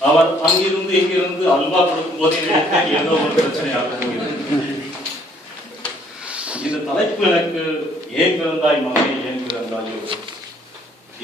அவர் அங்கிருந்து இங்கிருந்து அல்வா கொடுக்கும் போது ஏதோ ஒரு பிரச்சனையாக போகிறது இந்த தலைப்பு எனக்கு ஏன் பிறந்தாய் மகனே ஏன் பிறந்தாயோ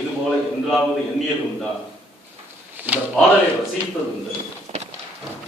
இது போல என்றாவது எண்ணியது உண்டா இந்த பாடலை ரசித்தது உண்டு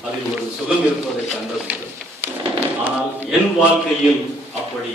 அதில் ஒரு சுகம் இருப்பதை கண்டது ஆனால் என் வாழ்க்கையில் அப்படி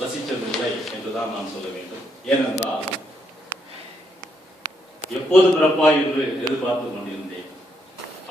ரசித்ததில்லை என்றுதான் நான் சொல்ல வேண்டும். ஏனென்றால் எப்போது பிறப்பாய் என்று எதிர்பார்த்து கொண்டிருந்தேன்.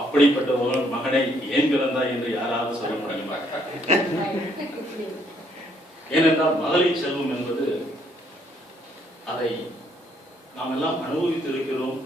அப்படிப்பட்ட ஒரு மகனை ஏன் பிறந்தாய் என்று யாராவது சொல்ல முடியுமா? ஏனென்றால் மகளிர் செல்வம் என்பது அதை நாம் எல்லாம் அனுபவித்திருக்கிறோம்.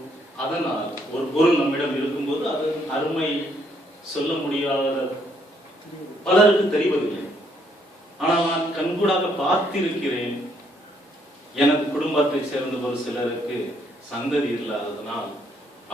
அதனால் ஒரு பொருள் நம்மிடம் இருக்கும்போது அது அருமை சொல்ல முடியாத பலருக்கு தெரிவதில்லை. ஆனால் நான் கண்கூடாக பார்த்திருக்கிறேன். எனது குடும்பத்தை சேர்ந்த ஒரு சிலருக்கு சந்ததி இல்லாததனால்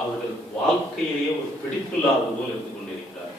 அவர்கள் வாழ்க்கையிலேயே ஒரு பிடிப்பில்லாத போல் இருந்து கொண்டிருக்கிறார்கள்.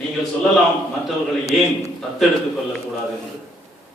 நீங்கள் சொல்லலாம் மற்றவர்களை ஏன் தத்தெடுத்துக் கொள்ளக்கூடாது என்று.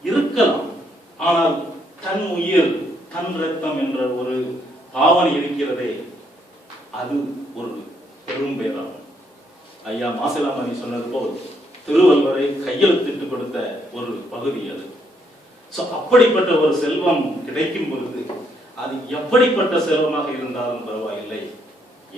இருக்கலாம் ஆனால் தன் உயிர் தன் ரத்தம் என்ற ஒரு பாவனை இருக்கிறதே அது ஒரு பெரும் பேராகும். ஐயா மாசிலாமணி சொன்னது போல் திருவள்ளுவரை கையெழுத்திட்டு கொடுத்த ஒரு பகுதி அது. சோ அப்படிப்பட்ட ஒரு செல்வம் கிடைக்கும் பொழுது அது எப்படிப்பட்ட செல்வமாக இருந்தாலும் பரவாயில்லை.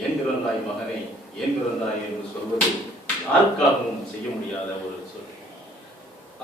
ஏன் பிறந்தாய் மகனே ஏன் பிறந்தாய் என்று சொல்வது யாருக்காகவும் செய்ய முடியாத ஒரு சொல்.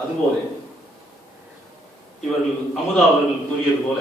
அதுபோல இவர்கள் அமுதா அவர்கள் கூறியது போல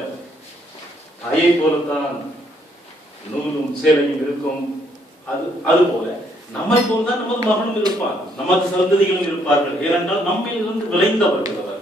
தாயை போலத்தான் நூலும் சேலையும் இருக்கும். அது அதுபோல நம்மை போல்தான் நமது மகனும் இருப்பான். நமது சந்ததிகளும் இருப்பார்கள். ஏனென்றால் நம்மிலிருந்து விளைந்தவர்கள் அவர்.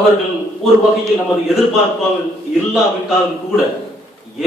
அவர்கள் ஒரு வகையில் நமது எதிர்பார்ப்பால் இல்லாவிட்டாலும் கூட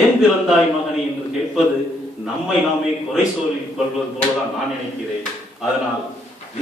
ஏன் பிறந்தாய் மகனே என்று கேட்பது நம்மை நாமே குறை சொல்லிக் கொள்வது போலதான் நான் நினைக்கிறேன். அதனால்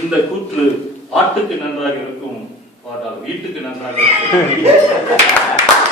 இந்த கூற்று பாட்டுக்கு நன்றாக இருக்கும் பாட்டால் வீட்டுக்கு நன்றாக இருக்கும்.